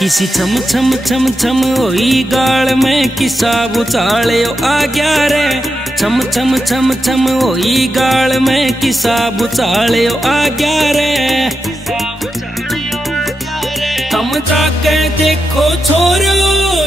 किसी छम छम छम छम होई गाल में किसा बुचाले आ गया रे। छम छम छम छम होई गाल में किसा बुचाले आ गया रे। तम जाके देखो छोरो,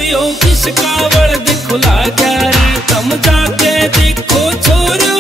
यो किसका वर्द खुला गया रे। तम जाके देखो छोरो,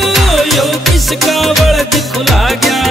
यो किसका वर्द खुला गया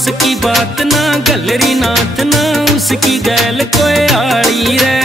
रे ना बस की बात ना गलरी नाथ ना, उसकी गैल कोई आड़ी रे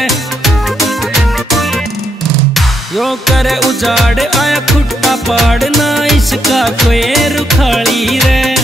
यो करे उजाड़, आया खुट्टा पाड़ ना, इसका कोई रुखाड़ी रे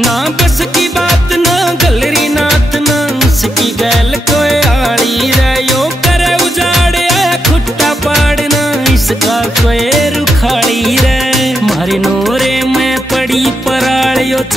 ना बस की बात ना गलरी नाथ ना, उसकी गैल कोई आड़ी रे यो करे उजाड़, आया खुट्टा पाड़ ना, इसका कोई रुखाड़ी रे मारे पड़ी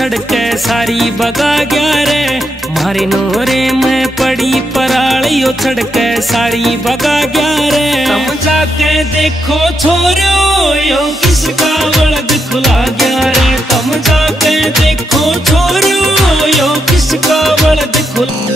यो सारी बगा गया रे मारे नोरे, में पड़ी पराली, ओ सड़के सारी बगा गया रे तुम जाके देखो छोरो, यो किसका बलद खुला गया रे तुम जाके देखो छोरो, यो किसका बलद खुला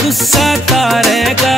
गुस्सा तारेगा।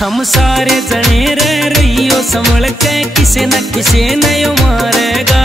थम सारे जने रे रहियो, संभल के किसे न किसे नयो मारेगा।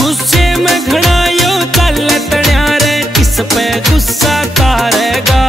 गुस्से में घनायो चल तण्या रे किस पे गुस्सा तारेगा।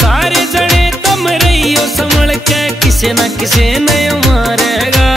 सारे जने तुम रहियो, संभल के किसे न किसे नयो मारेगा।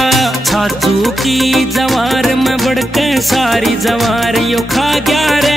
छातू की जवार में बढ़के सारी जवार यो खा गया रे।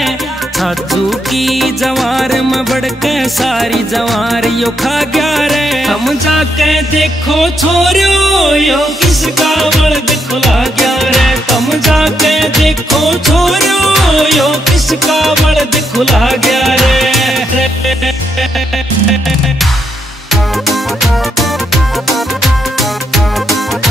छातू की जवार में बढ़के सारी जवार, यो खा गया रे। हम जाके देखो छोरियो, यो किसका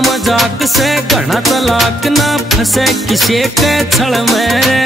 मज़ाक से घना तलाक ना फंसे किसी के छल मेरे।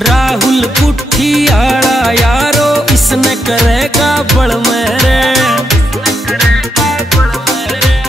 राहुल पुट्ठी आड़ा यारो इसने करेगा बड़ मेरे।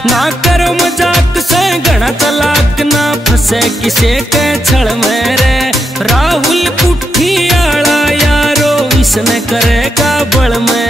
ना करो मज़ाक से घना तलाक ना फंसे किसी के छल मेरे। राहुल पुट्ठी आड़ा यारो इसने करेगा बड़ मेरे।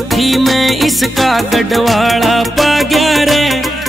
की मैं इसका गढ़वाड़ा पा गया रे।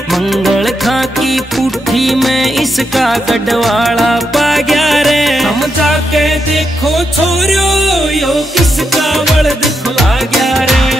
मंगल खा की पुठी में इसका गढ़वाड़ा पा गया रे। हम जाके देखो छोरियो, यो किसका बड़द खुला गया रे।